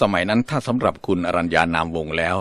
สมัยนั้นถ้าสำหรับคุณอรัญญานามวงศ์แล้ว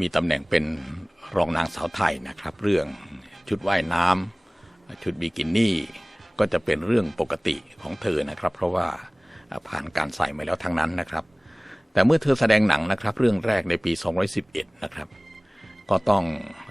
มีตำแหน่งเป็นรองนางสาวไทยนะครับ เรื่องชุดว่ายน้ำชุดบิกินี่ก็จะเป็นเรื่องปกติของเธอนะครับ เพราะว่าอ่าผ่านการใส่มาแล้วทั้งนั้นนะครับ แต่เมื่อเธอแสดงหนังนะครับ เรื่องแรกในปี 211 นะครับ ก็ต้อง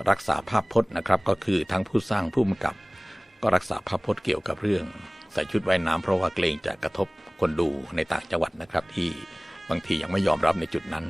รักษาภาพพจน์นะครับ ก็คือทั้งผู้สร้างผู้กำกับ ก็รักษาภาพพจน์เกี่ยวกับเรื่อง ใส่ชุดว่ายน้ำเพราะว่าเกรงจะกระทบคนดูในต่างจังหวัดนะครับที่ บางทียังไม่ยอมรับในจุดนั้น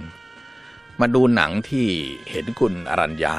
มาดูหนังที่เห็นคุณอรัญญา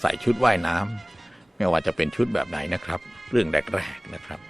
ใส่ชุดว่ายน้ำไม่ว่าจะเป็นชุดแบบไหนนะครับ เรื่องแรกๆนะครับ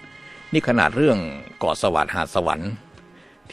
นี่ขนาดเรื่องเกาะสวัสดิ์หาสวรรค์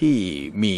ที่มี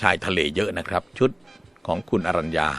ชายทะเลเยอะนะครับ ชุดของคุณอรัญญา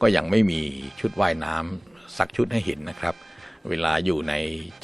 ก็ยังไม่มีชุดว่ายน้ำสักชุดให้เห็นนะครับ เวลาอยู่ใน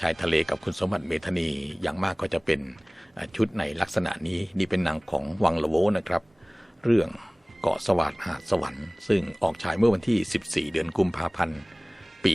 ชายทะเลกับคุณสมบัติเมธานีอย่างมากก็จะเป็นชุดในลักษณะนี้นี่เป็นหนังของวังละโวนะครับ เรื่องเกาะสวัสดิ์หาดสวรรค์ซึ่งออกฉายเมื่อวันที่ 14 เดือนกุมภาพันธ์ ปี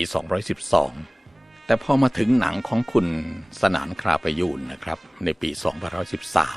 212 แต่พอมาถึงหนังของคุณสนานคราประยูนนะครับ ในปี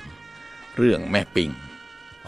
2513 เรื่องแม่ปิง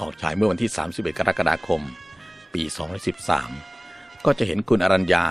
ออกฉายเมื่อวันที่ 31 กรกฎาคม ปี 2013 ก็จะเห็นคุณอรัญญา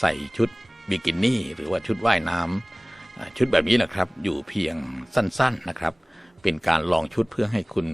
ใส่ชุดบิกินี่หรือว่าชุดว่ายน้ำชุดแบบนี้นะครับ อยู่เพียงสั้นๆนะครับ เป็นการลองชุดเพื่อให้คุณ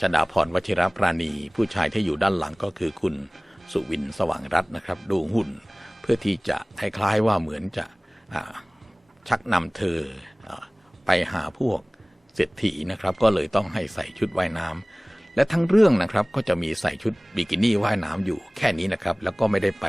ชดาพรวชิรปราณี ผู้ชายที่อยู่ด้านหลังก็คือคุณสุวินสว่างรัตน์นะครับ ดูหุ่นเพื่อที่จะคล้ายๆว่าเหมือนจะชักนำเธออไปหาพวกเศรษฐีนะครับ ก็เลยต้องให้ใส่ชุดว่ายน้ำและทั้งเรื่องนะครับก็จะมีใส่ชุดบิกินี่ว่ายน้ำอยู่แค่นี้นะครับ แล้วก็ไม่ได้ไป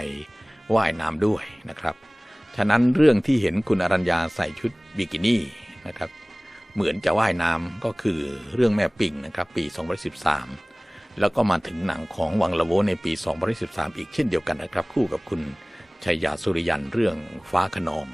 ว่ายน้ำด้วยนะครับ ฉะนั้นเรื่องที่เห็นคุณอรัญญาใส่ชุดบิกินี่นะครับ เหมือนจะว่ายน้ำก็คือเรื่องแม่ปิ่งนะครับปี 2013 แล้วก็มาถึงหนังของวังละโวในปี 2013 อีกเช่นเดียวกันนะครับ คู่กับคุณชัยยาสุริยันเรื่องฟ้าขนอง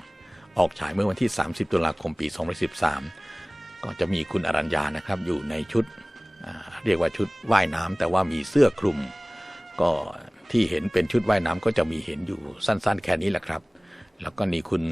ออกฉายเมื่อวันที่ 30 ตุลาคมปี 2013 ก็จะมีคุณอรัญญานะครับอยู่ในชุดเรียกว่าชุดว่ายน้ำแต่ว่ามีเสื้อคลุม ก็ที่เห็นเป็นชุดว่ายน้ำก็จะมีเห็นอยู่สั้นๆ แค่นี้แหละครับ แล้วก็นี่คุณ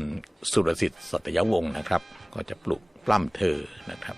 สุรสิทธิ์สัตยวงศ์นะครับ ก็จะปลุก ปล้ำเธอนะครับ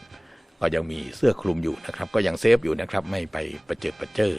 ก็ยังมีเสื้อคลุมอยู่นะครับ ก็ยังเซฟอยู่นะครับ ไม่ไปประเจิดประเจิอ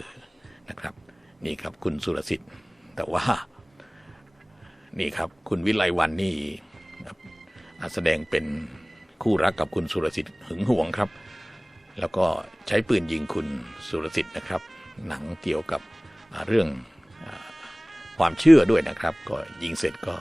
นะครับ นี่ครับคุณสุรสิทธิ์ แต่ว่า นี่ครับ คุณวิไลวันนี่แสดงเป็นคู่รักกับคุณสุรสิทธิ์หึงหวงครับ แล้วก็ใช้ปืนยิงคุณสุรสิทธิ์นะครับ หนังเกี่ยวกับเรื่องความเชื่อด้วยนะครับ ก็ยิงเสร็จก็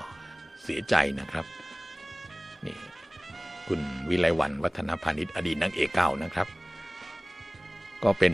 เสียใจนะครับ คุณวิไลวันวัฒนพาณิชย์อดีตนางเอกเก่านะครับ ก็เป็น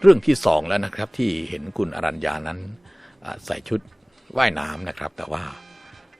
เรื่องที่สองแล้วนะครับ ที่เห็นคุณอรัญญานั้นใส่ชุดว่ายน้ำนะครับ แต่ว่า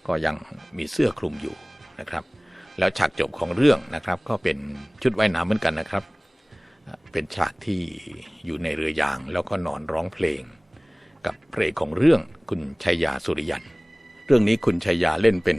ก็ยังมีเสื้อคลุมอยู่นะครับ แล้วฉากจบของเรื่องนะครับ ก็เป็นชุดว่ายน้ำเหมือนกันนะครับ เป็นฉากที่อยู่ในเรือยาง แล้วก็นอนร้องเพลง กับเพลงของเรื่องคุณชัยยาสุริยัน เรื่องนี้คุณชัยยาเล่นเป็น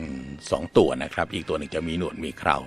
สองตัวนะครับ อีกตัวหนึ่งจะมีหนวดมีเครา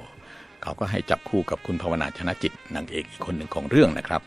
เขาก็ให้จับคู่กับคุณภาวนาชนะจิตนางเอกอีกคนหนึ่งของเรื่องนะครับ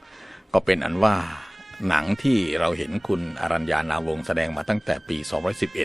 ก็เป็นอันว่าหนังที่เราเห็นคุณอรัญญานาวงแสดงมาตั้งแต่ปี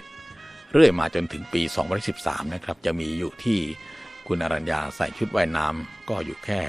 2011 เรื่อยมาจนถึงปี 2013 นะครับ จะมีอยู่ที่คุณอรัญญาใส่ชุดว่ายน้ำก็อยู่แค่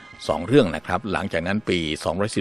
2 เรื่องนะครับ หลังจากนั้นปี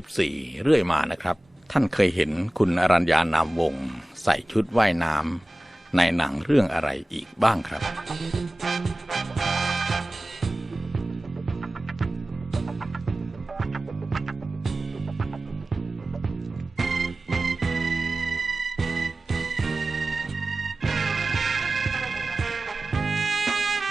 2014 เรื่อยมานะครับ ท่านเคยเห็นคุณอรัญญานามวง ใส่ชุดว่ายน้ำ ในหนังเรื่องอะไรอีกบ้างครับ